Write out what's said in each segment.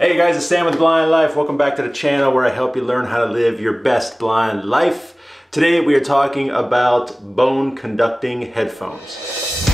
Hey guys, it's Sam with Blind Life. Welcome back to the channel where I help you learn how to live your best blind life. Today we are talking about bone conducting headphones.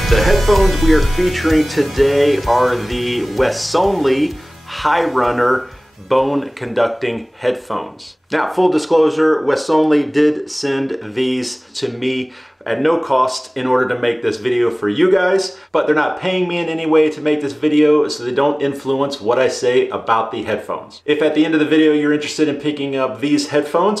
The headphones we are featuring today are the Wissonly Hi Runner bone conducting headphones. Now, full disclosure, Wissonly did send these to me at no cost in order to make this video for you guys, but they're not paying me in any way to make this video, so they don't influence what I say about the headphones. If at the end of the video you're interested in picking up these headphones,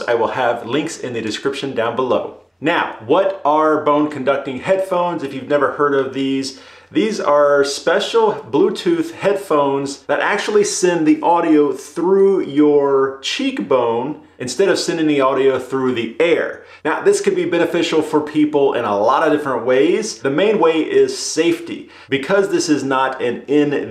I will have links in the description down below. Now, what are bone conducting headphones? If you've never heard of these, these are special Bluetooth headphones that actually send the audio through your cheekbone instead of sending the audio through the air. Now, this could be beneficial for people in a lot of different ways. The main way is safety. Because this is not an in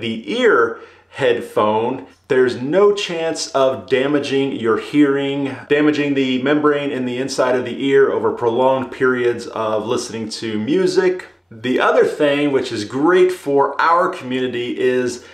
the ear headphone, there's no chance of damaging your hearing, damaging the membrane in the inside of the ear over prolonged periods of listening to music the other thing, which is great for our community, is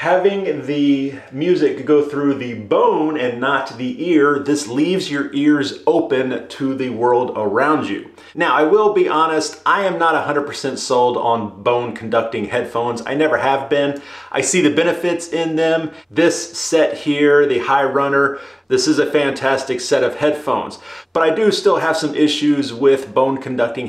having the music go through the bone and not the ear, this leaves your ears open to the world around you. Now, I will be honest, I am not 100% sold on bone conducting headphones. I never have been. I see the benefits in them. This set here, the Hi Runner, this is a fantastic set of headphones, but I do still have some issues with bone conducting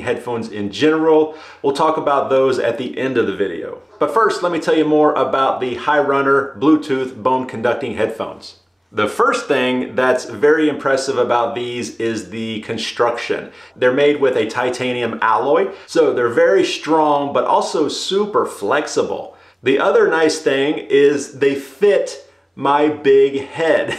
headphones in general. We'll talk about those at the end of the video. But first, let me tell you more about the Hi Runner Bluetooth bone conducting headphones. The first thing that's very impressive about these is the construction. They're made with a titanium alloy, so they're very strong, but also super flexible. The other nice thing is they fit my big head.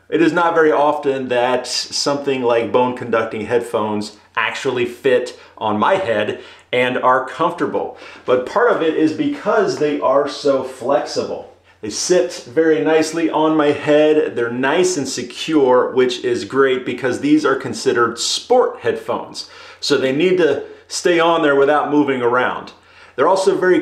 it is not very often that something like bone conducting headphones actually fit on my head and are comfortable. But part of it is because they are so flexible. They sit very nicely on my head. They're nice and secure, which is great because these are considered sport headphones. So they need to stay on there without moving around. They're also very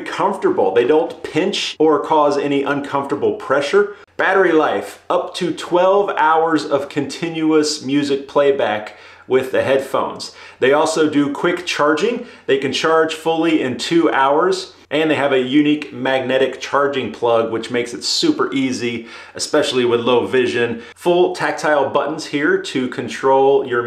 comfortable. They don't pinch or cause any uncomfortable pressure. Battery life, up to 12 hours of continuous music playback with the headphones. They also do quick charging. They can charge fully in two hours and they have a unique magnetic charging plug which makes it super easy especially with low vision. Full tactile buttons here to control your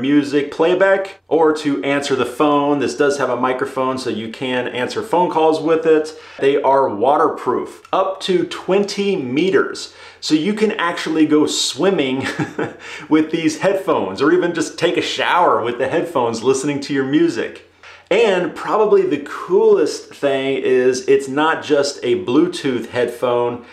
music playback or to answer the phone. This does have a microphone so you can answer phone calls with it. They are waterproof up to 20 meters. So you can actually go swimming with these headphones or even just take a shower with the headphones listening to your music and probably the coolest thing is it's not just a Bluetooth headphone,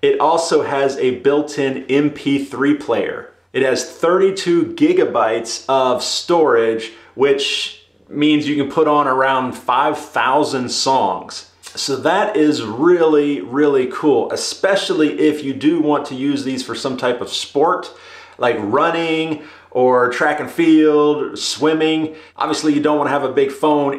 it also has a built-in MP3 player. It has 32 gigabytes of storage, which means you can put on around 5,000 songs. So that is really, really cool, especially if you do want to use these for some type of sport, like running or track and field, swimming. Obviously, you don't want to have a big phone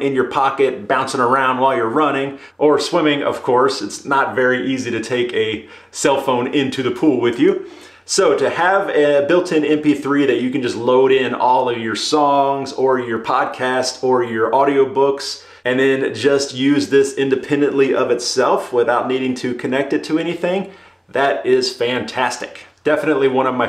in your pocket bouncing around while you're running or swimming, of course. It's not very easy to take a cell phone into the pool with you. So to have a built-in MP3 that you can just load in all of your songs or your podcast or your audiobooks and then just use this independently of itself without needing to connect it to anything, that is fantastic. Definitely one of my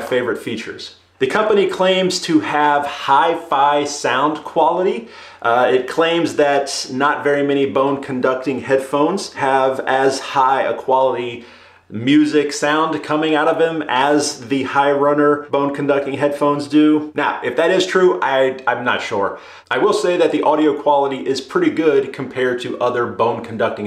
favorite features. The company claims to have hi-fi sound quality. Uh, it claims that not very many bone conducting headphones have as high a quality music sound coming out of them as the Hi Runner bone conducting headphones do. Now, if that is true, I, I'm not sure. I will say that the audio quality is pretty good compared to other bone conducting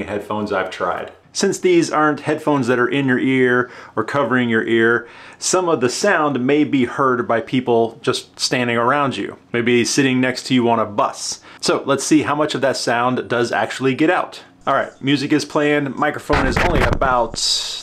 headphones I've tried. Since these aren't headphones that are in your ear or covering your ear, some of the sound may be heard by people just standing around you, maybe sitting next to you on a bus. So let's see how much of that sound does actually get out. All right, music is playing, microphone is only about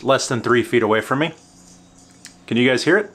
less than three feet away from me. Can you guys hear it?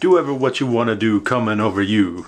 Do ever what you wanna do coming over you.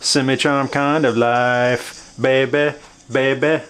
Semi-charm kind of life, baby, baby.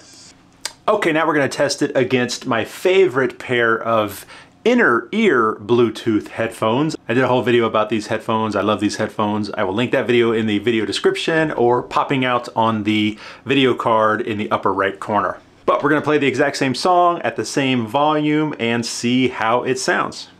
Okay, now we're gonna test it against my favorite pair of inner ear Bluetooth headphones. I did a whole video about these headphones. I love these headphones. I will link that video in the video description or popping out on the video card in the upper right corner. But we're gonna play the exact same song at the same volume and see how it sounds.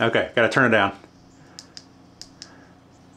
Okay, gotta turn it down.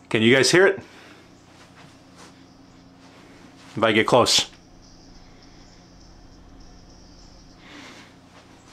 Can you guys hear it? If I get close.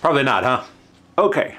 Probably not, huh? Okay.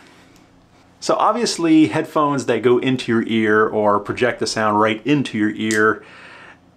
So obviously headphones that go into your ear or project the sound right into your ear,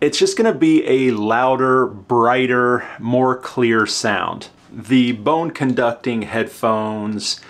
it's just gonna be a louder, brighter, more clear sound. The bone conducting headphones,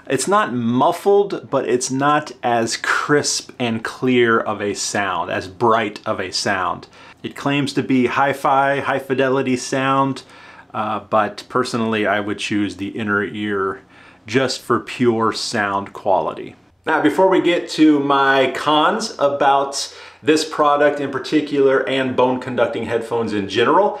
it's not muffled, but it's not as crisp and clear of a sound, as bright of a sound. It claims to be hi-fi, high fidelity sound, uh, but personally I would choose the inner ear just for pure sound quality. Now before we get to my cons about this product in particular and bone conducting headphones in general.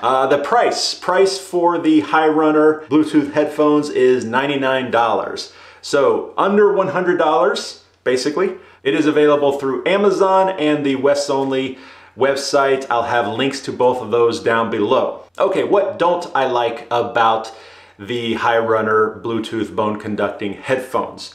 Uh, the price, price for the Hi Runner Bluetooth headphones is $99. So under $100 basically. It is available through Amazon and the Wissonly website. I'll have links to both of those down below. Okay, what don't I like about the Hi Runner Bluetooth bone conducting headphones?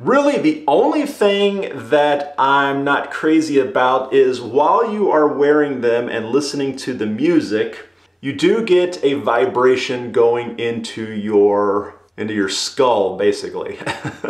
Really, the only thing that I'm not crazy about is while you are wearing them and listening to the music, you do get a vibration going into your into your skull, basically.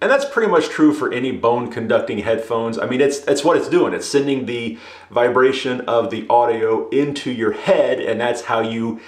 and that's pretty much true for any bone conducting headphones. I mean, it's, it's what it's doing. It's sending the vibration of the audio into your head, and that's how you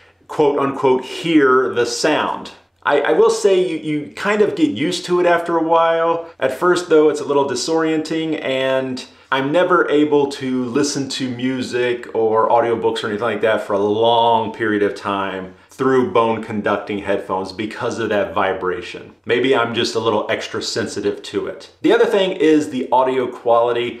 quote unquote hear the sound. I, I, will say you, you kind of get used to it after a while. At first though, it's a little disorienting and I'm never able to listen to music or audiobooks or anything like that for a long period of time through bone conducting headphones because of that vibration. Maybe I'm just a little extra sensitive to it. The other thing is the audio quality.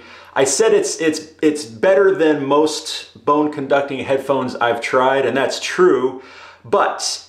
I said it's, it's, it's better than most bone conducting headphones I've tried, and that's true, but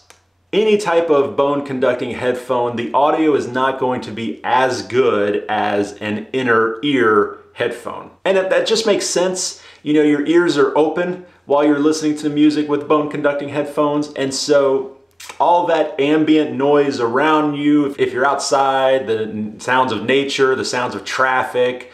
any type of bone conducting headphone, the audio is not going to be as good as an inner ear headphone. And that just makes sense. You know, your ears are open while you're listening to music with bone conducting headphones. And so all that ambient noise around you, if you're outside, the sounds of nature, the sounds of traffic,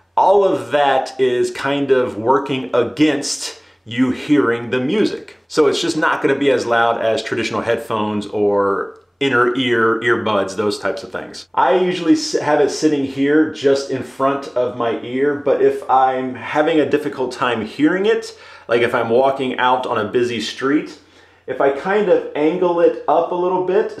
all of that is kind of working against you hearing the music. So it's just not gonna be as loud as traditional headphones or inner ear, earbuds, those types of things. I usually have it sitting here just in front of my ear, but if I'm having a difficult time hearing it, like if I'm walking out on a busy street, if I kind of angle it up a little bit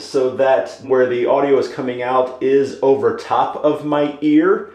so that where the audio is coming out is over top of my ear,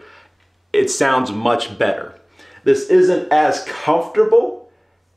it sounds much better. This isn't as comfortable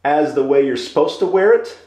as the way you're supposed to wear it,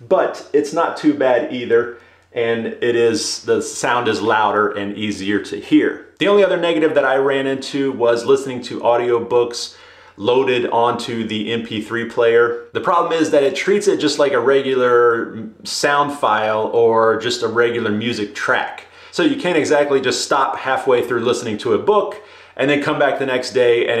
but it's not too bad either and it is the sound is louder and easier to hear. The only other negative that I ran into was listening to audiobooks loaded onto the MP3 player. The problem is that it treats it just like a regular sound file or just a regular music track. So you can't exactly just stop halfway through listening to a book and then come back the next day and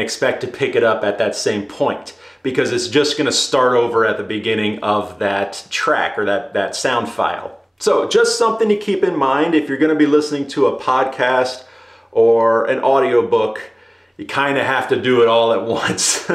expect to pick it up at that same point because it's just gonna start over at the beginning of that track or that, that sound file. So just something to keep in mind if you're going to be listening to a podcast or an audiobook, you kind of have to do it all at once,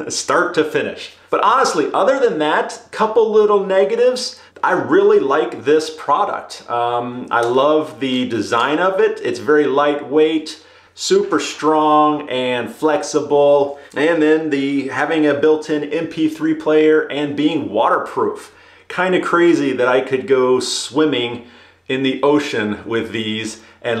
start to finish. But honestly, other than that, couple little negatives, I really like this product. Um, I love the design of it. It's very lightweight, super strong and flexible. And then the having a built-in MP3 player and being waterproof kind of crazy that I could go swimming in the ocean with these and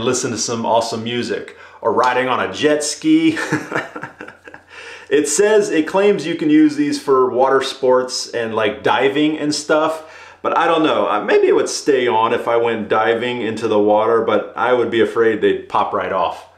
listen to some awesome music or riding on a jet ski. it says, it claims you can use these for water sports and like diving and stuff, but I don't know. Maybe it would stay on if I went diving into the water, but I would be afraid they'd pop right off.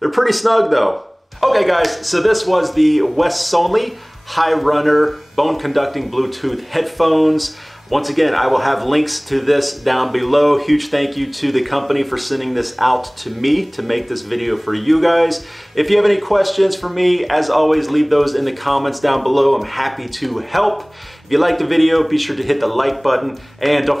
They're pretty snug though. Okay guys, so this was the West Only Hi Runner bone conducting Bluetooth headphones. Once again, I will have links to this down below. Huge thank you to the company for sending this out to me to make this video for you guys. If you have any questions for me, as always, leave those in the comments down below. I'm happy to help. If you like the video, be sure to hit the like button and don't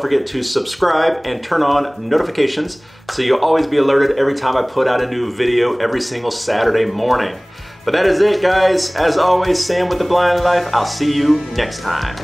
forget to subscribe and turn on notifications so you'll always be alerted every time I put out a new video every single Saturday morning. But that is it, guys. As always, Sam with The Blind Life. I'll see you next time.